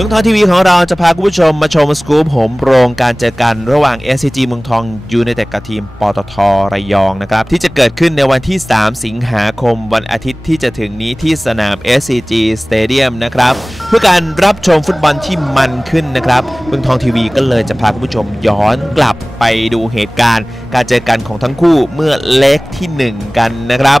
เมืองทองทีวีของเราจะพาคุณผู้ชมมาชมสกู๊ปโหมโรงการเจอกันระหว่าง SCG เมืองทองยูไนเต็ดกับทีมปตทระยองนะครับ ที่จะเกิดขึ้นในวันที่ 3 สิงหาคมวันอาทิตย์ที่จะถึงนี้ที่สนาม SCG Stadium นะครับ เพื่อการรับชมฟุตบอลที่มันขึ้นนะครับเมืองทองทีวีก็เลยจะพาคุณผู้ชมย้อนกลับไปดูเหตุการณ์ การเจอกันของทั้งคู่เมื่อเล็กที่ 1 กันนะครับ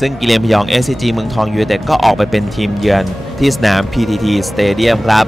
ซึ่งกิเลนพยอง SCG เมืองทองยูไนเต็ดก็ออกไปเป็นทีมเยือนที่สนาม PTT Stadium ครับ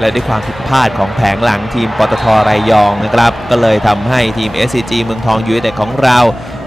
และด้วยความผิดพลาดของแผงหลังทีมปตทระยองนะครับ ก็เลยทำให้ทีม SCG เมืองทองยูไนเต็ดของเรา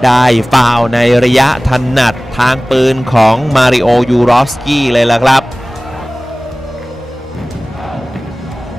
ได้ฟาวในระยะถนัดทางปืนของมาริโอยูรอฟสกี้เลยละครับ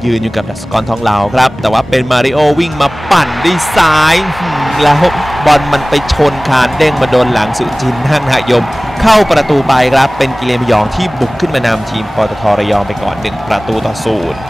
ยืนอยู่กับดัสกรทองเหลาครับ แต่ว่าเป็นมาริโอวิ่งมาปั่นด้วยซ้ายหืมแล้ว บอลมันไปชนคานเด้งมาโดนหลังสุจินท่างหายม เข้าประตูไปครับเป็นกิเลนพยองที่บุกขึ้นมานำทีมปตทระยองไปก่อน 1 ประตูต่อศูนย์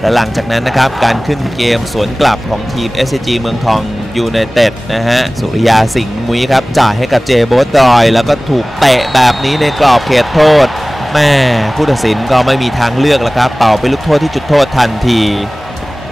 และหลังจากนั้นนะครับการขึ้นเกมสวนกลับของทีม SCG เมืองทองยูไนเต็ดนะฮะสุริยาสิงห์มุ้ยครับจ่ายให้กับเจโบสดอย แล้วก็ถูกเตะแบบนี้ในกรอบเขตโทษแม่ผู้ตัดสินก็ไม่มีทางเลือกแล้วครับ เป่าไปลูกโทษที่จุดโทษทันที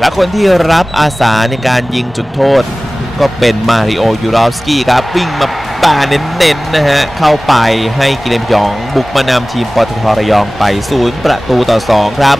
และคนที่รับอาสาในการยิงจุดโทษ ก็เป็นมาริโอยูรอฟสกี้ครับวิ่งมาป่าเน้นๆนะฮะ เข้าไปให้กิเลนพยอง บุกมานำทีมปตทระยองไปศูนย์ประตูต่อ 2 ครับ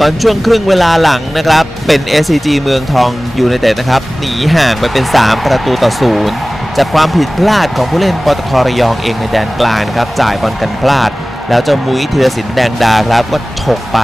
ก่อนช่วงครึ่งเวลาหลังนะครับ เป็น SCG เมืองทองยูไนเต็ดนะครับ หนีห่างไปเป็น 3 ประตูต่อศูนย์ จากความผิดพลาดของผู้เล่นปตทระยองเองในแดนกลางนะครับจ่ายบอลกันพลาด แล้วเจ้ามุ้ยธีรศิลป์แดงดาครับก็ฉกไป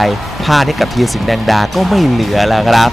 พลาดให้กับธีรศิลป์แดงดาก็ไม่เหลือแล้วครับ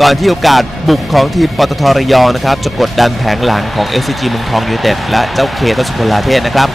ก่อนที่โอกาสบุกของทีมปตทระยองนะครับจะกดดันแผงหลังของ SCG เมืองทองยูไนเต็ดและเจ้าเคทศพลลาเทศนะครับ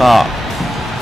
ก็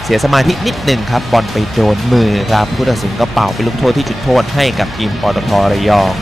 เสียสมาธินิดหนึ่งครับบอลไปโดนมือครับผู้ตัดสินก็เป่าเป็นลูกโทษที่จุดโทษให้กับทีมปตทระยอง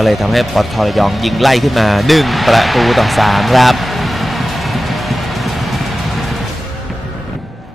ก็เลยทำให้ปตทระยองยิงไล่ขึ้นมา 1 ประตูต่อ 3 ครับ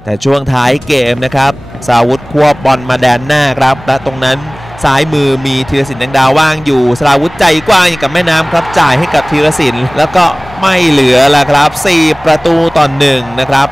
แต่ช่วงท้ายเกมนะครับสาวุธควบบอลมาแดนหน้าครับ และตรงนั้นซ้ายมือมีธีรศิลป์แดงดาวว่างอยู่สราวุธใจกว้างอย่างกับแม่น้ำครับจ่ายให้กับธีรศิลป์แล้วก็ไม่เหลือแล้วครับ 4 ประตูต่อหนึ่งนะครับ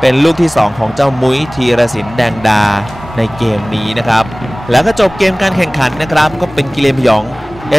เป็นลูกที่ 2 ของเจ้ามุ้ยธีรศิลป์แดงดาในเกมนี้นะครับ แล้วก็จบเกมการแข่งขันนะครับ ก็เป็นกิเลนพยอง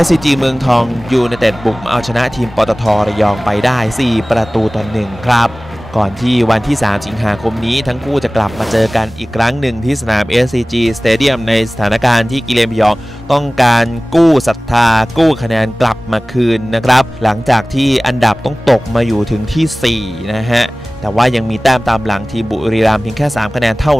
SCG เมืองทองยูไนเต็ดบุกมาเอาชนะทีมปตทระยองไปได้ 4 ประตูต่อหนึ่งครับ ก่อนที่วันที่ 3 สิงหาคมนี้ทั้งคู่จะกลับมาเจอกันอีกครั้งหนึ่งที่สนาม SCG Stadium ในสถานการณ์ที่กิเลนพยองต้องการกู้ศรัทธากู้คะแนนกลับมาคืนนะครับ หลังจากที่อันดับต้องตกมาอยู่ถึงที่ 4 นะฮะ แต่ว่ายังมีแต้มตามหลังทีมบุรีรัมย์เพียงแค่ 3 คะแนนเท่า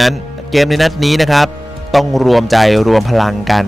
นั้น เกมในนัดนี้นะครับต้องรวมใจรวมพลังกัน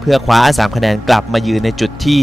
เพื่อคว้า 3 คะแนนกลับมายืนในจุดที่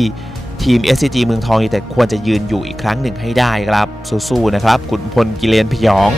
ทีม SCG เมืองทองยูไนเต็ดควรจะยืนอยู่อีกครั้งหนึ่งให้ได้ครับสู้ๆนะครับขุนพลกิเลนพยอง